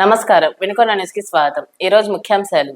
నమస్కారం. వినుకొండ న్యూస్కి స్వాగతం. ఈ రోజు ముఖ్యాంశాలు.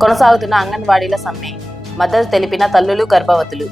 కొనసాగుతున్న అంగన్వాడీల సమ్మె. మద్దతు తెలిపిన తల్లులు గర్భవతులు.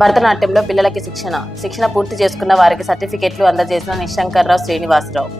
భరతనాట్యంలో పిల్లలకి శిక్షణ. శిక్షణ పూర్తి చేసుకున్న వారికి సర్టిఫికెట్లు అందజేసిన నిశంకర్రావు శ్రీనివాసరావు.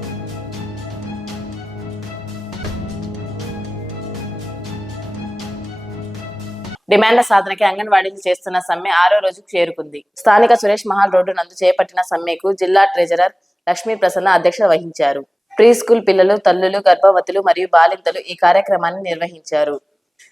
డిమాండ్ల సాధనకి అంగన్వాడీలు చేస్తున్న సమ్మె ఆరో రోజుకు చేరుకుంది. స్థానిక సురేష్ మహల్ రోడ్డు నందు చేపట్టిన సమ్మెకు జిల్లా ట్రెజరర్ లక్ష్మీ ప్రసన్న అధ్యక్షత వహించారు. ప్రీ స్కూల్ పిల్లలు తల్లులు గర్భవతులు మరియు బాలింతలు ఈ కార్యక్రమాన్ని నిర్వహించారు.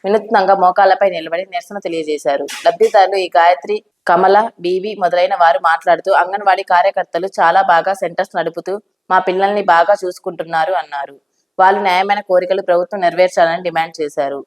వినూత్నంగా మోకాళ్ళపై నిలబడి నిరసన తెలియజేశారు. లబ్ధిదారులు ఈ గాయత్రి కమల బీవి మొదలైన వారు మాట్లాడుతూ అంగన్వాడీ కార్యకర్తలు చాలా బాగా సెంటర్స్ నడుపుతూ మా పిల్లల్ని బాగా చూసుకుంటున్నారు అన్నారు. వాళ్ళు న్యాయమైన కోరికలు ప్రభుత్వం నెరవేర్చాలని డిమాండ్ చేశారు.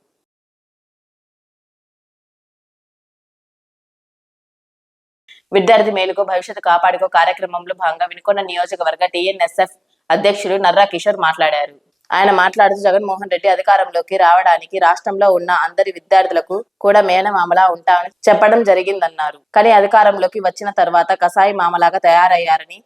విద్యార్థి మేలుకో భవిష్యత్తు కాపాడుకో కార్యక్రమంలో భాగంగా వినుకొండ నియోజకవర్గ టీఎన్ఎస్ఎఫ్ అధ్యక్షుడు నర్రా కిషోర్ మాట్లాడారు. ఆయన మాట్లాడుతూ జగన్మోహన్ రెడ్డి అధికారంలోకి రావడానికి రాష్ట్రంలో ఉన్న అందరి విద్యార్థులకు కూడా మేనమామలా ఉంటామని చెప్పడం జరిగిందన్నారు. కానీ అధికారంలోకి వచ్చిన తర్వాత కసాయి మామలాగా తయారయ్యారని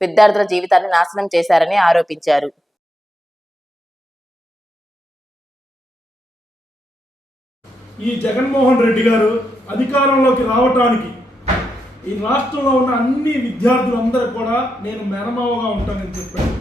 విద్యార్థుల జీవితాన్ని నాశనం చేశారని ఆరోపించారు. ఈ జగన్మోహన్ రెడ్డి గారు అధికారంలోకి రావటానికి ఈ రాష్ట్రంలో ఉన్న అన్ని విద్యార్థులందరూ కూడా నేను మేనమావగా ఉంటానని చెప్పాను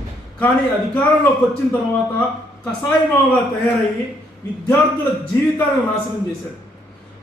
కానీ అధికారంలోకి వచ్చిన తర్వాత కషాయమావగా తయారయ్యి విద్యార్థుల జీవితాలను నాశనం చేశాడు.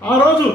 ఆ రోజు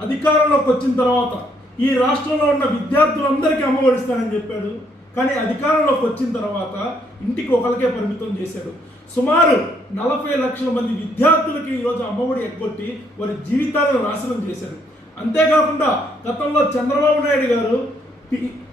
అధికారంలోకి వచ్చిన తర్వాత ఈ రాష్ట్రంలో ఉన్న విద్యార్థులందరికీ అమ్మఒడిస్తానని చెప్పాడు. కానీ అధికారంలోకి వచ్చిన తర్వాత ఇంటికి ఒకరికే పరిమితం చేశాడు. సుమారు నలభై లక్షల మంది విద్యార్థులకి ఈరోజు అమ్మఒడి ఎగ్గొట్టి వారి జీవితాలను నాశనం చేశారు అంతేకాకుండా గతంలో చంద్రబాబు నాయుడు గారు పి-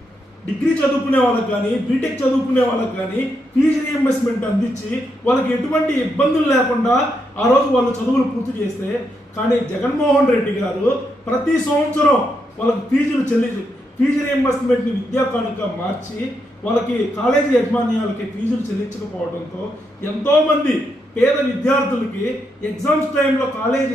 డిగ్రీ చదువుకునే వాళ్ళకి కానీ బీటెక్ చదువుకునే వాళ్ళకి కానీ ఫీజు రియంబర్స్మెంట్ అందించి వాళ్ళకి ఎటువంటి ఇబ్బందులు లేకుండా ఆ రోజు వాళ్ళు చదువులు పూర్తి చేస్తే కానీ జగన్మోహన్ రెడ్డి గారు ప్రతి సంవత్సరం వాళ్ళకి ఫీజులు చెల్లి ఫీజు రియంబర్స్మెంట్ని విద్యా కానుక మార్చి వాళ్ళకి కాలేజీ యజమాన్యాలకి ఫీజులు చెల్లించకపోవడంతో ఎంతోమంది పేద విద్యార్థులకి ఎగ్జామ్స్ టైంలో కాలేజీ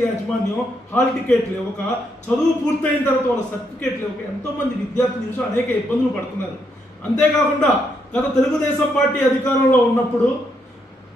యాజమాన్యం హాల్ టికెట్లు ఇవ్వక చదువు పూర్తయిన తర్వాత వాళ్ళ సర్టిఫికేట్లు ఇవ్వక ఎంతోమంది విద్యార్థులు ఈ అనేక ఇబ్బందులు పడుతున్నారు. అంతేకాకుండా గత తెలుగుదేశం పార్టీ అధికారంలో ఉన్నప్పుడు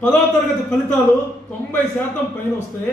పదో తరగతి ఫలితాలు తొంభై శాతం పైన వస్తే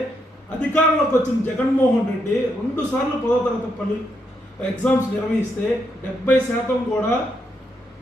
అధికారంలోకి వచ్చిన జగన్మోహన్ రెడ్డి రెండు సార్లు పదో తరగతి పని ఎగ్జామ్స్ నిర్వహిస్తే డెబ్బై శాతం కూడా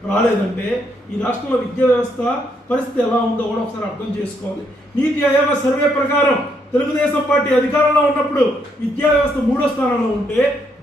రాలేదంటే ఈ రాష్ట్రంలో విద్యా వ్యవస్థ పరిస్థితి ఎలా ఉందో కూడా ఒకసారి అర్థం చేసుకోవాలి నీతి ఆయోగ సర్వే ప్రకారం తెలుగుదేశం పార్టీ అధికారంలో ఉన్నప్పుడు విద్యా వ్యవస్థ మూడో స్థానంలో ఉంటే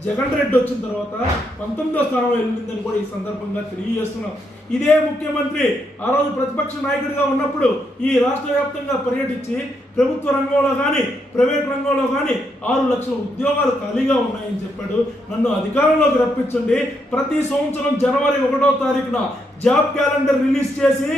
జగన్ రెడ్డి వచ్చిన తర్వాత పంతొమ్మిదో స్థానంలో వెళ్ళిందని కూడా ఈ సందర్భంగా తెలియజేస్తున్నాం. ఇదే ముఖ్యమంత్రి ఆ రోజు ప్రతిపక్ష నాయకుడిగా ఉన్నప్పుడు ఈ రాష్ట్ర వ్యాప్తంగా పర్యటించి ప్రభుత్వ రంగంలో కానీ ప్రైవేట్ రంగంలో కానీ ఆరు లక్షల ఉద్యోగాలు ఖాళీగా ఉన్నాయని చెప్పాడు. నన్ను అధికారంలోకి రప్పించండి. ప్రతి సంవత్సరం జనవరి ఒకటో తారీఖున జాబ్ క్యాలెండర్ రిలీజ్ చేసి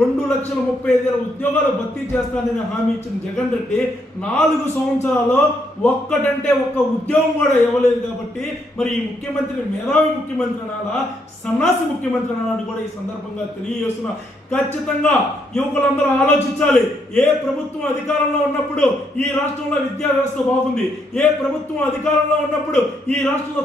రెండు లక్షల ముప్పై ఐదు వేల ఉద్యోగాలు భర్తీ చేస్తానని హామీ ఇచ్చిన జగన్ రెడ్డి నాలుగు సంవత్సరాల్లో ఒక్కటంటే ఒక్క ఉద్యోగం కూడా ఇవ్వలేదు కాబట్టి మరి ఈ ముఖ్యమంత్రిని మేధావి ముఖ్యమంత్రి అనాలా సన్నాసి ముఖ్యమంత్రి అనాలని కూడా ఈ సందర్భంగా తెలియజేస్తున్నా. ఖచ్చితంగా యువకులందరూ ఆలోచించాలి. ఏ ప్రభుత్వం అధికారంలో ఉన్నప్పుడు ఈ రాష్ట్రంలో విద్యా వ్యవస్థ బాగుంది? ఏ ప్రభుత్వం అధికారంలో ఉన్నప్పుడు ఈ రాష్ట్రంలో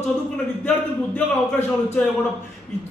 చదువుకున్న విద్యార్థులకు ఉద్యోగ అవకాశాలు వచ్చాయో కూడా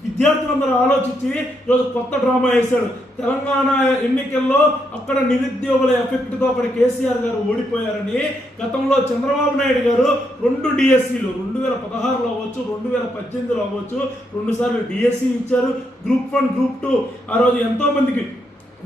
విద్యార్థులందరూ ఆలోచించి ఈరోజు కొత్త డ్రామా వేశాడు తెలంగాణ ఎన్నికల్లో అక్కడ నిరుద్యోగుల ఎఫెక్ట్తో అక్కడ కేసీఆర్ గారు ఓడిపోయారని గతంలో చంద్రబాబు నాయుడు గారు రెండు డిఎస్సీలు రెండు వేల పదహారులో అవ్వచ్చు రెండు వేల పద్దెనిమిదిలో అవ్వచ్చు రెండుసార్లు డిఎస్సీ డిఎస్సి ఇచ్చారు. గ్రూప్ వన్ గ్రూప్ టూ ఆ రోజు ఎంతో మందికి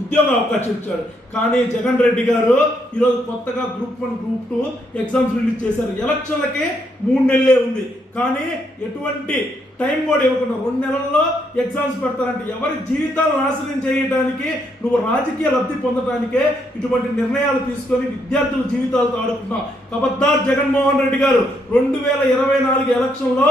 ఉద్యోగ అవకాశం ఇచ్చారు. కానీ జగన్ రెడ్డి గారు ఈరోజు కొత్తగా group one group two exams release చేశారు. ఎలక్షన్లకే మూడు నెలలే ఉంది. కానీ ఎటువంటి టైం కూడా ఇవ్వకుండా రెండు నెలల్లో ఎగ్జామ్స్ పెడతారంటే ఎవరి జీవితాలు నాశనం చేయడానికి నువ్వు రాజకీయ లబ్ధి పొందడానికే ఇటువంటి నిర్ణయాలు తీసుకొని విద్యార్థుల జీవితాలతో ఆడుకుంటున్నావు. కబద్దార్ జగన్మోహన్ రెడ్డి గారు రెండు వేల ఇరవై నాలుగు ఎలక్షన్లో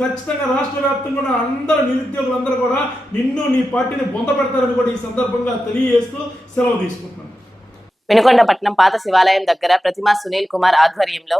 ఖచ్చితంగా రాష్ట్ర వ్యాప్తంగా ఉన్న అందరు నిరుద్యోగులందరూ కూడా నిన్ను నీ పార్టీని బొంద పెడతారని కూడా ఈ సందర్భంగా తెలియజేస్తూ సెలవు తీసుకుంటున్నాను. వినుకొండ పాత శివాలయం దగ్గర ప్రతిమా సునీల్ కుమార్ ఆధ్వర్యంలో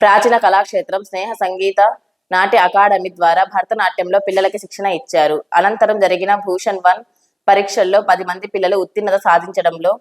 ప్రాచీన కళాక్షేత్రం స్నేహ సంగీత నాట్య అకాడమీ ద్వారా భరతనాట్యంలో పిల్లలకి శిక్షణ ఇచ్చారు. అనంతరం జరిగిన భూషణ్ వన్ పరీక్షల్లో పది మంది పిల్లలు ఉత్తీర్ణత సాధించడంలో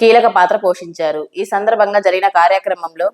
కీలక పాత్ర పోషించారు. ఈ సందర్భంగా జరిగిన కార్యక్రమంలో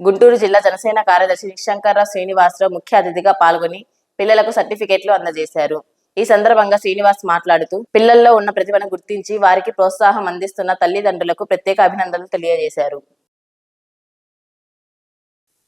గుంటూరు జిల్లా జనసేన కార్యదర్శి నిశంకర్రావు శ్రీనివాసరావు ముఖ్య అతిథిగా పాల్గొని పిల్లలకు సర్టిఫికెట్లు అందజేశారు. ఈ సందర్భంగా శ్రీనివాస్ మాట్లాడుతూ పిల్లల్లో ఉన్న ప్రతిభను గుర్తించి వారికి ప్రోత్సాహం అందిస్తున్న తల్లిదండ్రులకు ప్రత్యేక అభినందనలు తెలియజేశారు.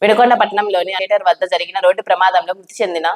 వినుకొండపట్నంలోని థియేటర్ వద్ద జరిగిన రోడ్డు ప్రమాదంలో మృతి చెందిన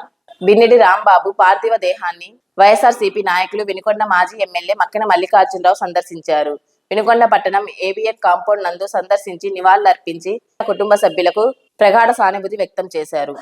బిన్నిడి రాంబాబు పార్థివ దేహాన్ని వైఎస్ఆర్సీపీ నాయకులు వినుకొండ మాజీ ఎమ్మెల్యే మక్కిన మల్లికార్జునరావు సందర్శించారు. వినుకొండ పట్టణం ఏబిఎట్ కాంపౌండ్ నందు సందర్శించి నివాళులర్పించి కుటుంబ సభ్యులకు ప్రగాఢ సానుభూతి వ్యక్తం చేశారు.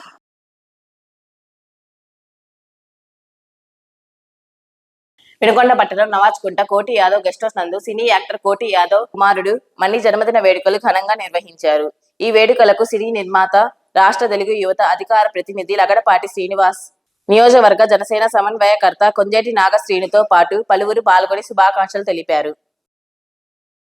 వినుకొండ పట్టణం నవాజ్కుంట కోటి యాదవ్ గెస్ట్ హౌస్ నందు సినీ యాక్టర్ కోటి యాదవ్ కుమారుడు మణి జన్మదిన వేడుకలు ఘనంగా నిర్వహించారు. ఈ వేడుకలకు సినీ నిర్మాత రాష్ట్ర తెలుగు యువత అధికార ప్రతినిధి లగడపాటి శ్రీనివాస్ నియోజకవర్గ జనసేన సమన్వయకర్త కొంజేటి నాగశ్రీనితో పాటు పలువురు పాల్గొని శుభాకాంక్షలు తెలిపారు.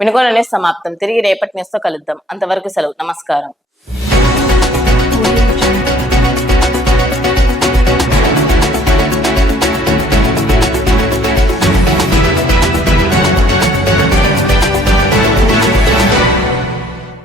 వినుకొండ సమాప్తం. తిరిగి రేపటి న్యూస్తో కలుద్దాం. అంతవరకు సెలవు. నమస్కారం.